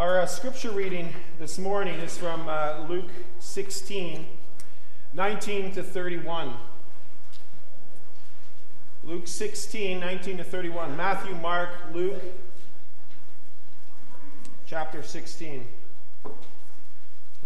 Our uh, scripture reading this morning is from uh, Luke 16, 19 to 31. Luke 16, 19 to 31. Matthew, Mark, Luke, chapter 16. And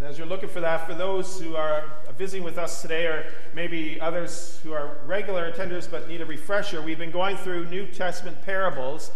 as you're looking for that, for those who are visiting with us today, or maybe others who are regular attenders but need a refresher, we've been going through New Testament parables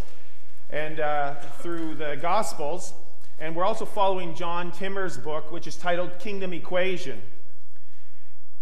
and uh, through the Gospels. And we're also following John Timmer's book, which is titled Kingdom Equation.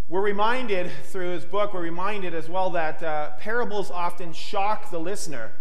We're reminded through his book, we're reminded as well that uh, parables often shock the listener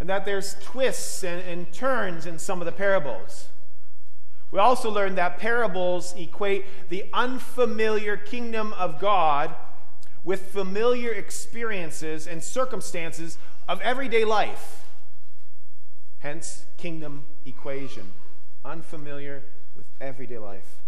and that there's twists and, and turns in some of the parables. We also learn that parables equate the unfamiliar kingdom of God with familiar experiences and circumstances of everyday life. Hence, kingdom equation unfamiliar with everyday life.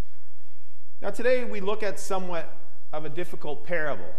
Now, today we look at somewhat of a difficult parable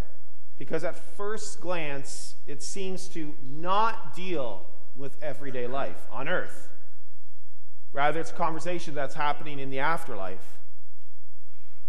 because at first glance it seems to not deal with everyday life on earth. Rather, it's a conversation that's happening in the afterlife.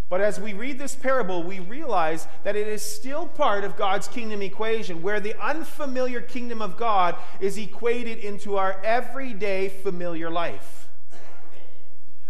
But as we read this parable, we realize that it is still part of God's kingdom equation, where the unfamiliar kingdom of God is equated into our everyday familiar life.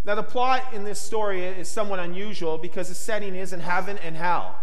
Now, the plot in this story is somewhat unusual because the setting is in heaven and hell.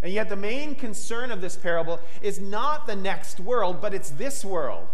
And yet, the main concern of this parable is not the next world, but it's this world.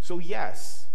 So, yes,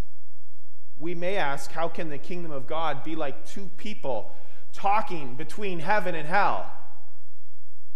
we may ask how can the kingdom of God be like two people talking between heaven and hell?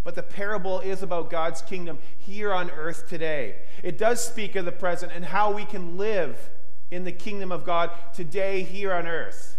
But the parable is about God's kingdom here on earth today. It does speak of the present and how we can live in the kingdom of God today here on earth.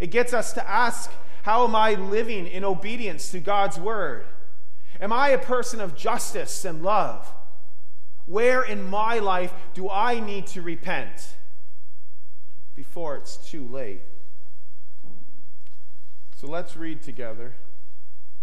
It gets us to ask how am I living in obedience to God's word? Am I a person of justice and love? Where in my life do I need to repent before it's too late? So let's read together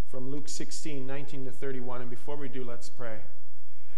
from Luke 16, 19 to 31. And before we do, let's pray.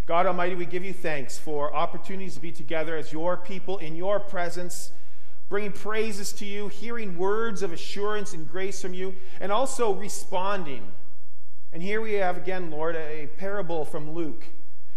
God Almighty, we give you thanks for opportunities to be together as your people in your presence, bringing praises to you, hearing words of assurance and grace from you, and also responding. And here we have again, Lord, a parable from Luke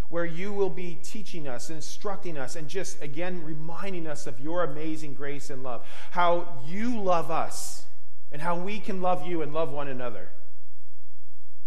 where you will be teaching us, instructing us, and just again reminding us of your amazing grace and love, how you love us, and how we can love you and love one another.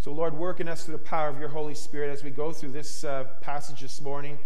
So, Lord, work in us through the power of your Holy Spirit as we go through this uh, passage this morning.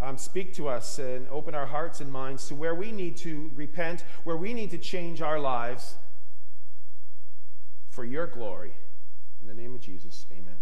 Um, speak to us and open our hearts and minds to where we need to repent, where we need to change our lives for your glory. In the name of Jesus, amen.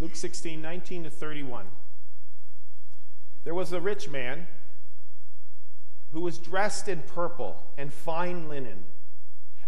Luke 16, 19 to 31. There was a rich man who was dressed in purple and fine linen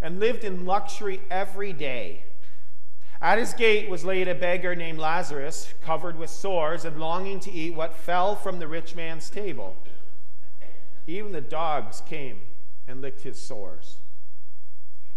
and lived in luxury every day. At his gate was laid a beggar named Lazarus, covered with sores and longing to eat what fell from the rich man's table. Even the dogs came and licked his sores.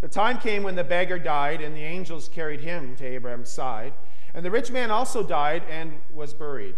The time came when the beggar died, and the angels carried him to Abraham's side. And the rich man also died and was buried.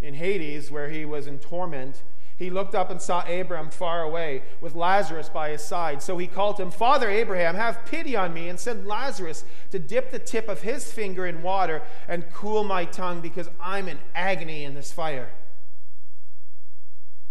In Hades, where he was in torment, he looked up and saw Abraham far away with Lazarus by his side. So he called him, Father Abraham, have pity on me, and send Lazarus to dip the tip of his finger in water and cool my tongue, because I'm in agony in this fire.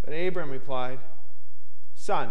But Abraham replied, Son,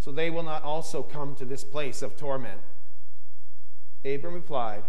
so they will not also come to this place of torment. Abram replied,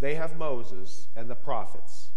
They have Moses and the prophets.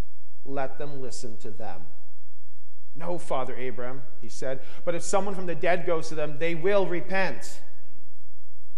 Let them listen to them. No, Father Abram, he said, but if someone from the dead goes to them, they will repent.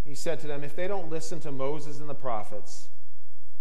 He said to them, If they don't listen to Moses and the prophets,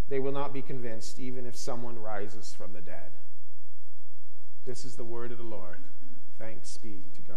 they will not be convinced, even if someone rises from the dead. This is the word of the Lord. Thanks be to God.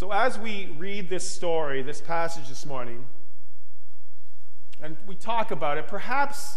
So, as we read this story, this passage this morning, and we talk about it, perhaps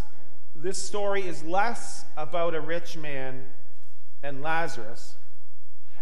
this story is less about a rich man and Lazarus,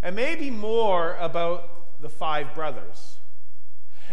and maybe more about the five brothers,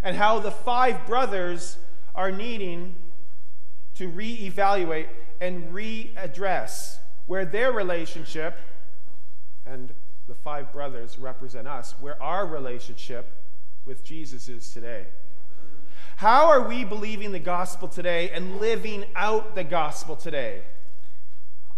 and how the five brothers are needing to reevaluate and readdress where their relationship and the five brothers represent us, where our relationship with Jesus is today. How are we believing the gospel today and living out the gospel today?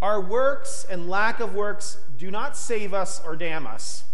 Our works and lack of works do not save us or damn us,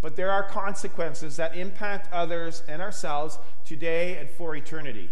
but there are consequences that impact others and ourselves today and for eternity.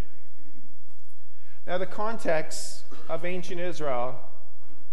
Now, the context of ancient Israel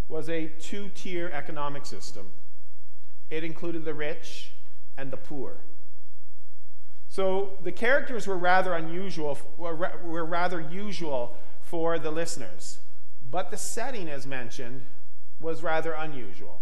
was a two tier economic system, it included the rich and the poor. So the characters were rather unusual, were rather usual for the listeners, but the setting, as mentioned, was rather unusual.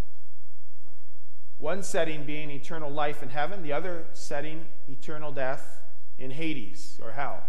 One setting being eternal life in heaven, the other setting eternal death in Hades or hell.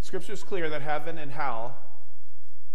Scripture is clear that heaven and hell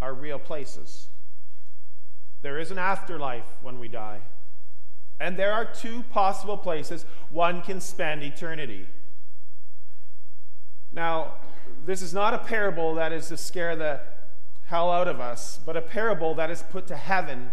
are real places. There is an afterlife when we die. And there are two possible places one can spend eternity. Now, this is not a parable that is to scare the hell out of us, but a parable that is put to heaven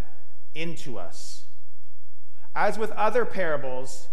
into us. As with other parables,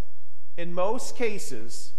in most cases,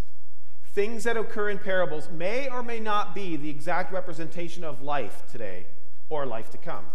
things that occur in parables may or may not be the exact representation of life today or life to come.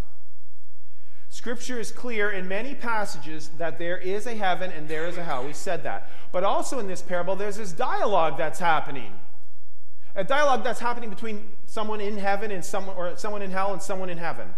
Scripture is clear in many passages that there is a heaven and there is a hell. We said that. But also in this parable, there's this dialogue that's happening. A dialogue that's happening between someone in heaven and someone or someone in hell and someone in heaven.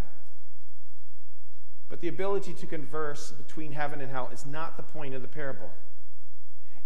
But the ability to converse between heaven and hell is not the point of the parable.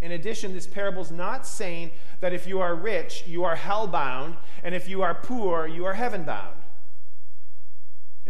In addition, this parable is not saying that if you are rich, you are hell-bound, and if you are poor, you are heaven-bound. In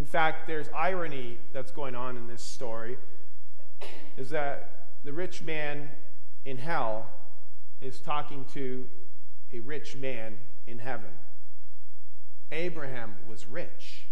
fact, there's irony that's going on in this story is that the rich man in hell is talking to a rich man in heaven. Abraham was rich.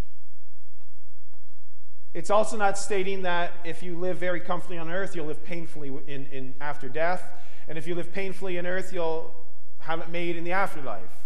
It's also not stating that if you live very comfortably on earth, you'll live painfully in, in after death. And if you live painfully in earth, you'll have it made in the afterlife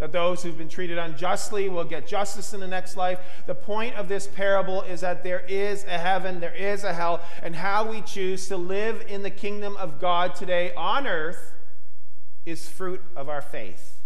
that those who've been treated unjustly will get justice in the next life. The point of this parable is that there is a heaven, there is a hell, and how we choose to live in the kingdom of God today on earth is fruit of our faith.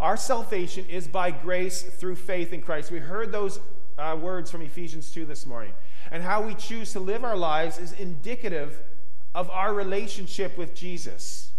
Our salvation is by grace through faith in Christ. We heard those uh, words from Ephesians 2 this morning. And how we choose to live our lives is indicative of our relationship with Jesus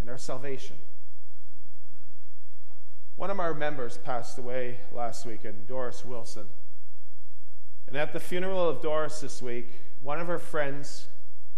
and our salvation. One of our members passed away last weekend, Doris Wilson. And at the funeral of Doris this week, one of her friends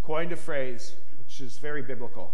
coined a phrase which is very biblical.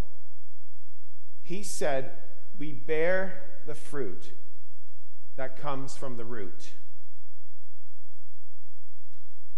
He said, We bear the fruit that comes from the root.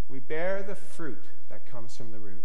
We bear the fruit that comes from the root.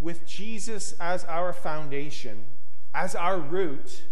With Jesus as our foundation, as our root,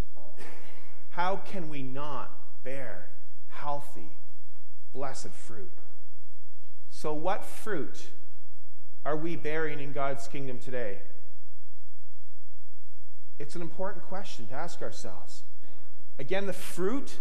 how can we not bear healthy, blessed fruit? So, what fruit are we bearing in God's kingdom today? It's an important question to ask ourselves. Again, the fruit,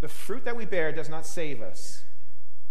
the fruit that we bear does not save us.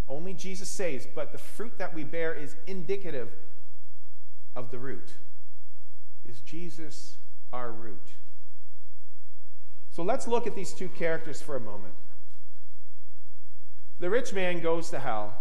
Only Jesus saves, but the fruit that we bear is indicative of the root. Is Jesus our root? So let's look at these two characters for a moment. The rich man goes to hell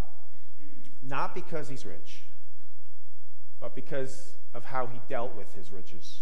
not because he's rich, but because of how he dealt with his riches.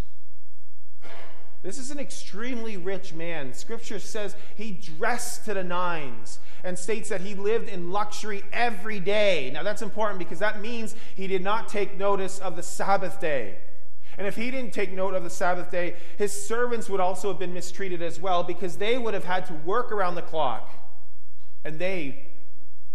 This is an extremely rich man. Scripture says he dressed to the nines and states that he lived in luxury every day. Now, that's important because that means he did not take notice of the Sabbath day. And if he didn't take note of the Sabbath day, his servants would also have been mistreated as well because they would have had to work around the clock. And they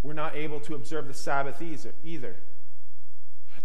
were not able to observe the Sabbath either.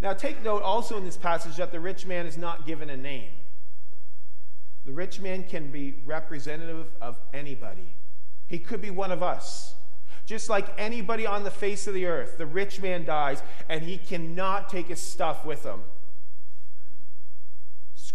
Now, take note also in this passage that the rich man is not given a name. The rich man can be representative of anybody, he could be one of us. Just like anybody on the face of the earth, the rich man dies and he cannot take his stuff with him.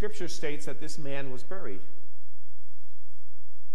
Scripture states that this man was buried.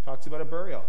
Talks about a burial.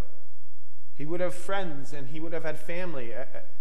He would have friends and he would have had family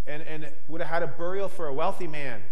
and, and would have had a burial for a wealthy man.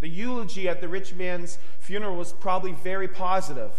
The eulogy at the rich man's funeral was probably very positive.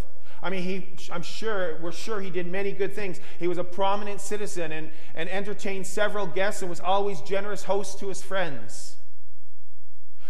I mean, he, I'm sure, we're sure he did many good things. He was a prominent citizen and, and entertained several guests and was always generous host to his friends.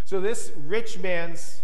So, this rich man's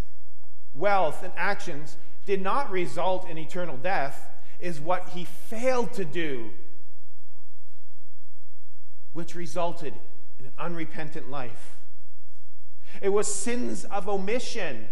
wealth and actions did not result in eternal death, is what he failed to do, which resulted in an unrepentant life. It was sins of omission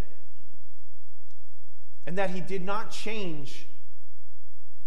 and that he did not change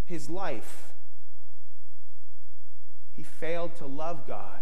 his life. He failed to love God.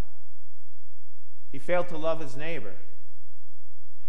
He failed to love his neighbor.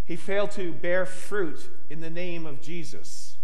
He failed to bear fruit in the name of Jesus.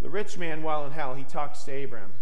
The rich man, while in hell, he talks to Abram.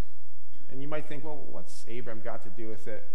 And you might think, well, what's Abram got to do with it?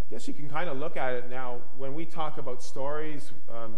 I guess you can kind of look at it now. When we talk about stories, um,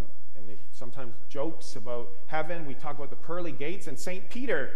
and sometimes jokes about heaven. We talk about the pearly gates, and St. Peter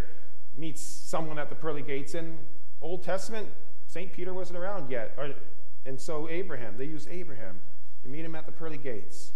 meets someone at the pearly gates. In Old Testament, St. Peter wasn't around yet. Or, and so Abraham, they use Abraham. You meet him at the pearly gates.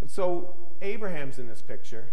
And so Abraham's in this picture,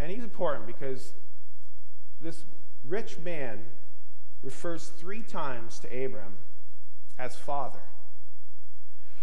and he's important because this rich man refers three times to Abraham as father.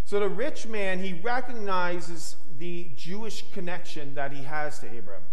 So the rich man, he recognizes the Jewish connection that he has to Abram.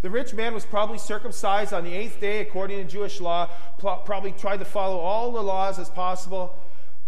The rich man was probably circumcised on the eighth day according to Jewish law, probably tried to follow all the laws as possible,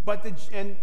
but the, and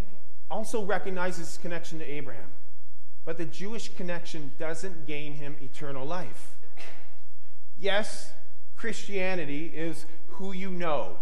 also recognizes his connection to Abraham. But the Jewish connection doesn't gain him eternal life. Yes, Christianity is who you know,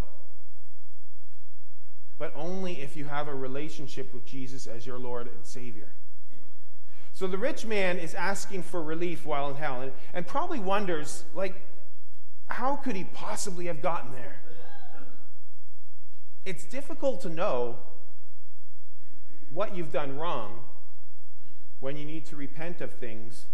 but only if you have a relationship with Jesus as your Lord and Savior. So the rich man is asking for relief while in hell and, and probably wonders, like, how could he possibly have gotten there? It's difficult to know what you've done wrong when you need to repent of things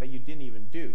that you didn't even do.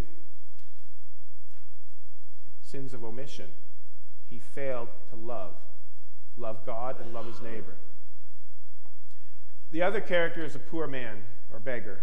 Sins of omission. He failed to love love God and love his neighbor. The other character is a poor man or beggar,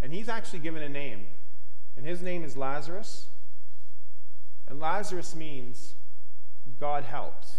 and he's actually given a name, and his name is Lazarus. And Lazarus means God helps.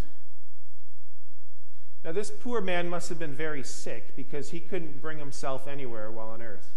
Now, this poor man must have been very sick because he couldn't bring himself anywhere while on earth.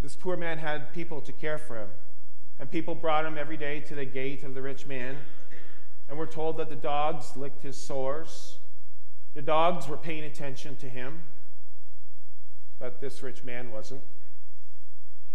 This poor man had people to care for him, and people brought him every day to the gate of the rich man and we're told that the dogs licked his sores. The dogs were paying attention to him, but this rich man wasn't.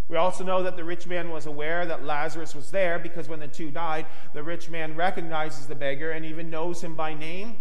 We also know that the rich man was aware that Lazarus was there because when the two died, the rich man recognizes the beggar and even knows him by name.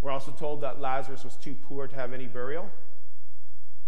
We're also told that Lazarus was too poor to have any burial,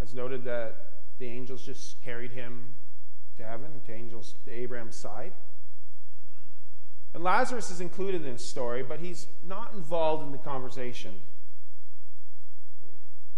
as noted that the angels just carried him to heaven, to angels to Abraham's side. And Lazarus is included in this story, but he's not involved in the conversation.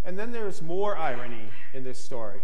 And then there's more irony in this story.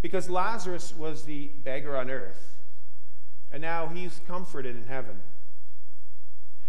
Because Lazarus was the beggar on earth, and now he's comforted in heaven.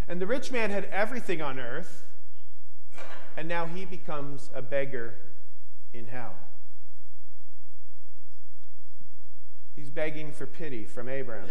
And the rich man had everything on earth, and now he becomes a beggar in hell. He's begging for pity from Abraham.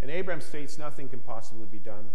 And Abraham states nothing can possibly be done.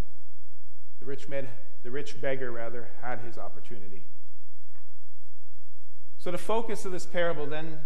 The rich man, the rich beggar rather, had his opportunity. So the focus of this parable then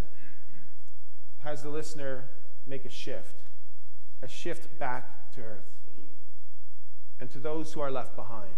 has the listener make a shift, a shift back to earth and to those who are left behind.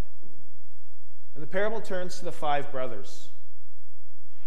And the parable turns to the five brothers.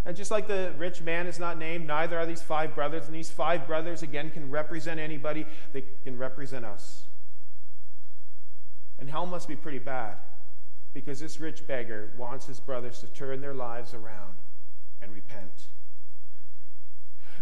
And just like the rich man is not named, neither are these five brothers. And these five brothers, again, can represent anybody, they can represent us. And hell must be pretty bad because this rich beggar wants his brothers to turn their lives around and repent.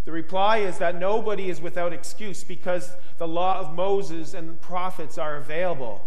The reply is that nobody is without excuse because the law of Moses and the prophets are available.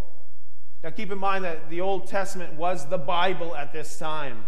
Now, keep in mind that the Old Testament was the Bible at this time.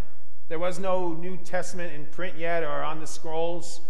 There was no New Testament in print yet or on the scrolls.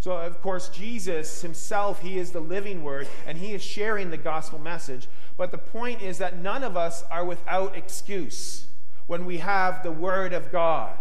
So, of course, Jesus himself, he is the living word, and he is sharing the gospel message. But the point is that none of us are without excuse when we have the word of God.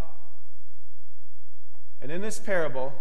And in this parable,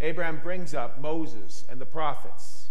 Abraham brings up Moses and the prophets.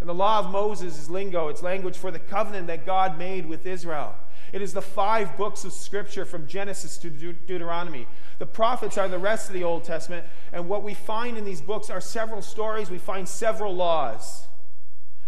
And the law of Moses is lingo, it's language for the covenant that God made with Israel. It is the five books of Scripture from Genesis to De- Deuteronomy. The prophets are the rest of the Old Testament, and what we find in these books are several stories, we find several laws.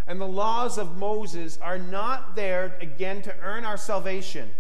And the laws of Moses are not there, again, to earn our salvation,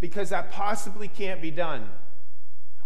because that possibly can't be done.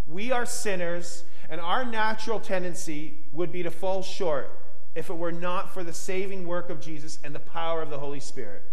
We are sinners, and our natural tendency would be to fall short if it were not for the saving work of Jesus and the power of the Holy Spirit.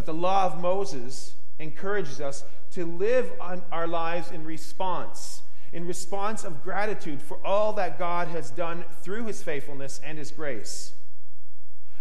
But the law of Moses encourages us to live our lives in response, in response of gratitude for all that God has done through his faithfulness and his grace.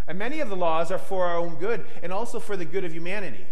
And many of the laws are for our own good and also for the good of humanity.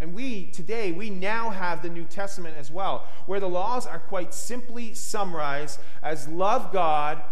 And we, today, we now have the New Testament as well, where the laws are quite simply summarized as love God,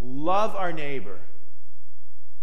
love our neighbor.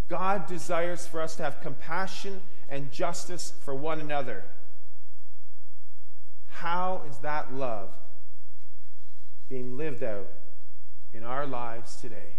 God desires for us to have compassion and justice for one another. How is that love being lived out in our lives today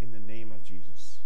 in the name of Jesus?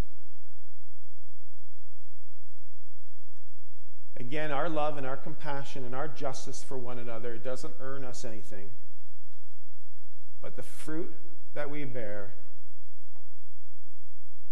Again, our love and our compassion and our justice for one another it doesn't earn us anything. But the fruit that we bear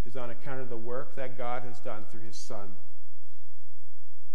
is on account of the work that God has done through his Son.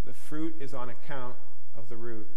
The fruit is on account of the root.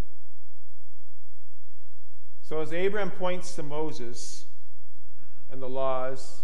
So, as Abraham points to Moses and the laws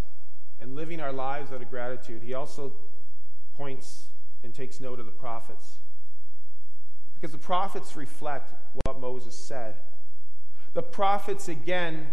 and living our lives out of gratitude, he also points and takes note of the prophets. Because the prophets reflect what Moses said. The prophets, again,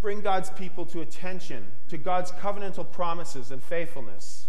bring God's people to attention to God's covenantal promises and faithfulness.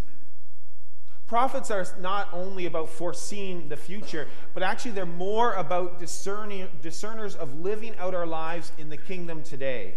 Prophets are not only about foreseeing the future, but actually they're more about discerning, discerners of living out our lives in the kingdom today.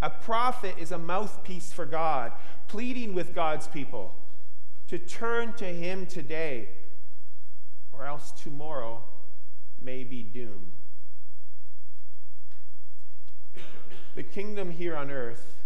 A prophet is a mouthpiece for God, pleading with God's people to turn to Him today, or else tomorrow may be doom. The kingdom here on earth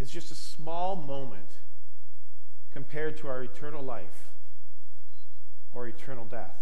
is just a small moment compared to our eternal life or eternal death.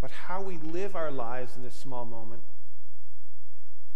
But how we live our lives in this small moment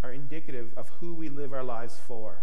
are indicative of who we live our lives for.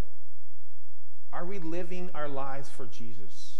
Are we living our lives for Jesus?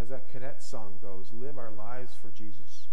As that cadet song goes, live our lives for Jesus.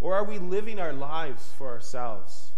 Or are we living our lives for ourselves?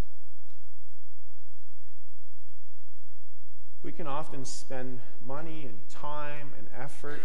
We can often spend money and time and effort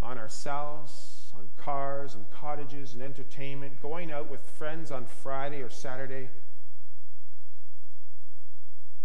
on ourselves, on cars and cottages and entertainment, going out with friends on Friday or Saturday.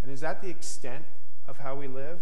And is that the extent of how we live?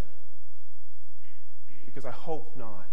Because I hope not.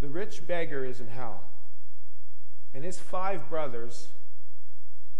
The rich beggar is in hell, and his five brothers,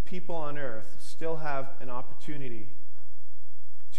people on earth, still have an opportunity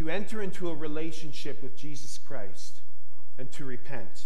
to enter into a relationship with Jesus Christ and to repent,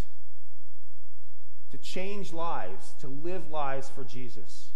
to change lives, to live lives for Jesus.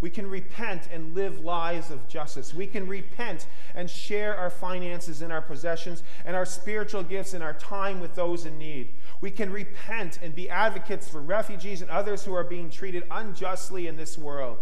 We can repent and live lives of justice. We can repent and share our finances and our possessions and our spiritual gifts and our time with those in need. We can repent and be advocates for refugees and others who are being treated unjustly in this world.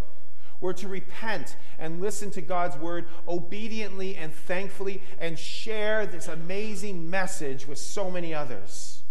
We're to repent and listen to God's word obediently and thankfully and share this amazing message with so many others.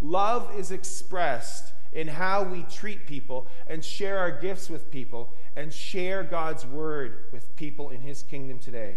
Love is expressed in how we treat people and share our gifts with people and share God's word with people in his kingdom today,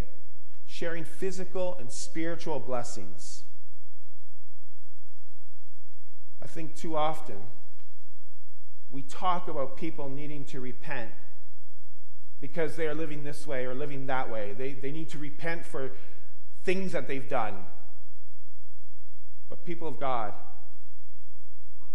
sharing physical and spiritual blessings. I think too often we talk about people needing to repent because they are living this way or living that way. They, they need to repent for things that they've done. But, people of God,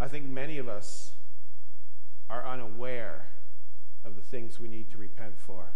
I think many of us are unaware of the things we need to repent for.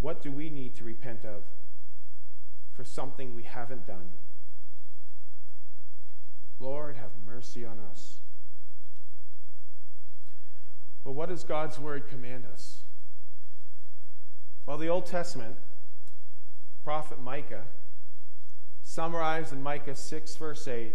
What do we need to repent of for something we haven't done? Lord, have mercy on us. Well, what does God's word command us? Well, the Old Testament, prophet Micah, summarized in Micah 6, verse 8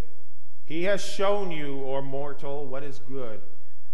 He has shown you, O mortal, what is good.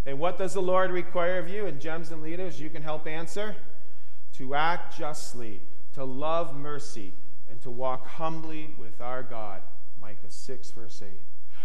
And what does the Lord require of you? And gems and leaders, you can help answer to act justly, to love mercy, and to walk humbly with our God. Micah 6, verse 8.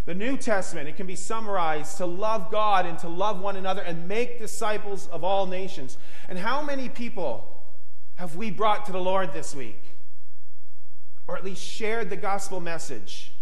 The New Testament, it can be summarized to love God and to love one another and make disciples of all nations. And how many people have we brought to the Lord this week? Or at least shared the gospel message?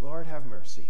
Lord, have mercy.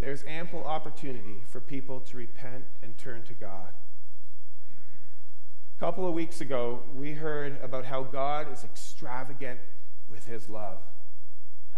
There's ample opportunity for people to repent and turn to God. A couple of weeks ago, we heard about how God is extravagant with his love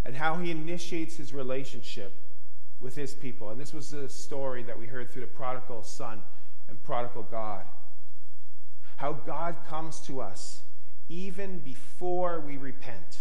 and how he initiates his relationship with his people. And this was the story that we heard through the prodigal son and prodigal God. How God comes to us even before we repent.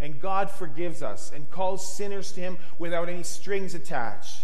And God forgives us and calls sinners to him without any strings attached.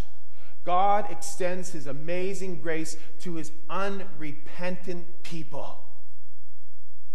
God extends his amazing grace to his unrepentant people,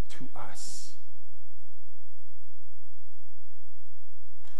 to us.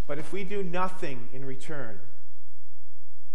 But if we do nothing in return,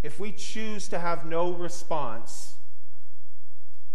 if we choose to have no response,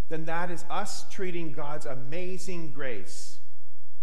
then that is us treating God's amazing grace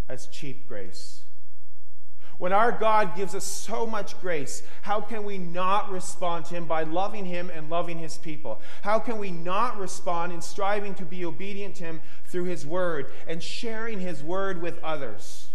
as cheap grace. When our God gives us so much grace, how can we not respond to Him by loving Him and loving His people? How can we not respond in striving to be obedient to Him through His Word and sharing His Word with others?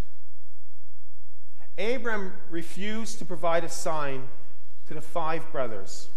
Abram refused to provide a sign to the five brothers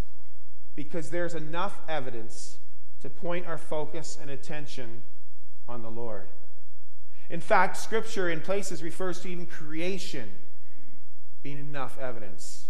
because there's enough evidence to point our focus and attention on the Lord. In fact, Scripture in places refers to even creation being enough evidence.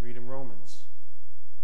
Read in Romans.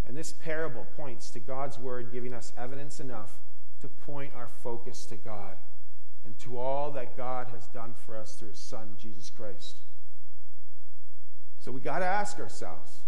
And this parable points to God's Word giving us evidence enough to point our focus to God and to all that God has done for us through his Son, Jesus Christ. So we got to ask ourselves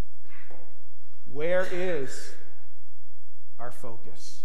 where is our focus?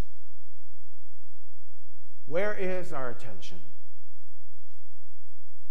Where is our attention?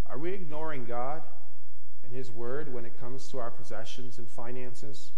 Are we ignoring God and His Word when it comes to our possessions and finances?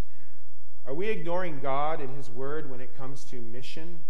Are we ignoring God and His Word when it comes to mission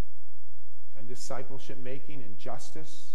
and discipleship making and justice?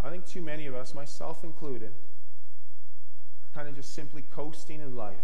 I think too many of us, myself included, are kind of just simply coasting in life.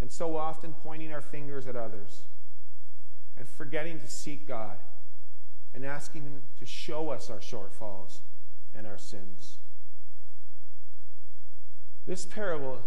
And so often pointing our fingers at others and forgetting to seek God and asking Him to show us our shortfalls and our sins. This parable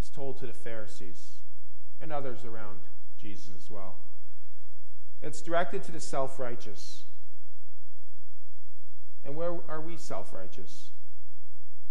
is told to the Pharisees and others around Jesus as well. It's directed to the self righteous and where are we self righteous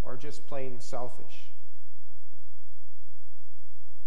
or just plain selfish?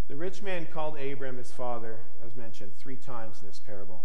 The rich man called Abram his father, as mentioned, three times in this parable.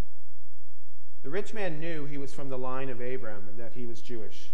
The rich man knew he was from the line of Abram and that he was Jewish.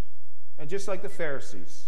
And just like the Pharisees,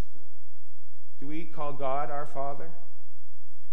do we call God our Father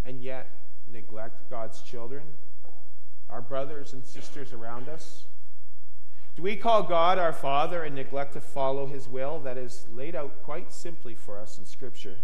and yet neglect God's children, our brothers and sisters around us? Do we call God our Father and neglect to follow his will that is laid out quite simply for us in Scripture?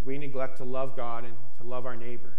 Do we neglect to love God and to love our neighbor?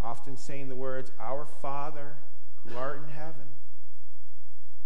Often saying the words, Our Father who art in heaven,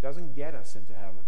doesn't get us into heaven.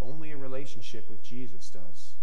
Only a relationship with Jesus does.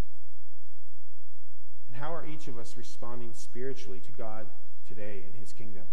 And how are each of us responding spiritually to God today in his kingdom?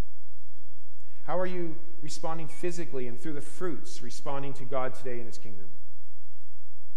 How are you responding physically and through the fruits, responding to God today in His kingdom?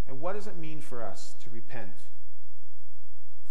And what does it mean for us to repent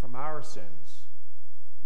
from our sins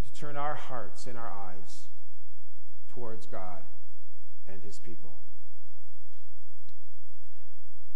to turn our hearts and our eyes towards God and His people?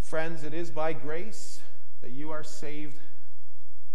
Friends, it is by grace that you are saved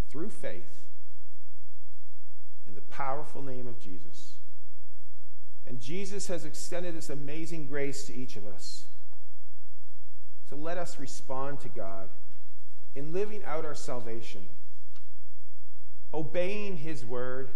through faith in the powerful name of Jesus. And Jesus has extended this amazing grace to each of us. So let us respond to God in living out our salvation, obeying His word,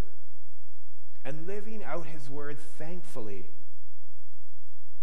and living out His word thankfully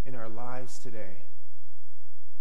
in our lives today,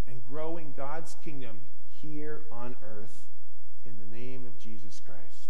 and growing God's kingdom here on earth in the name of Jesus Christ.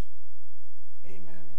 Amen.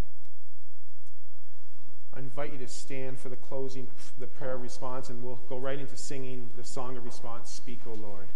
I invite you to stand for the closing, the prayer response, and we'll go right into singing the song of response, Speak, O Lord.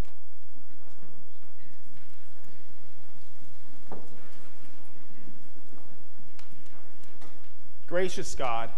Gracious God,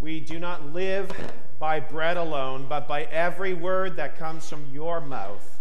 we do not live by bread alone, but by every word that comes from your mouth.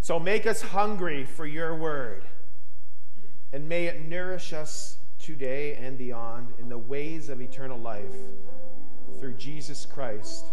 So make us hungry for your word, and may it nourish us today and beyond in the ways of eternal life through Jesus Christ,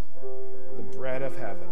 the bread of heaven.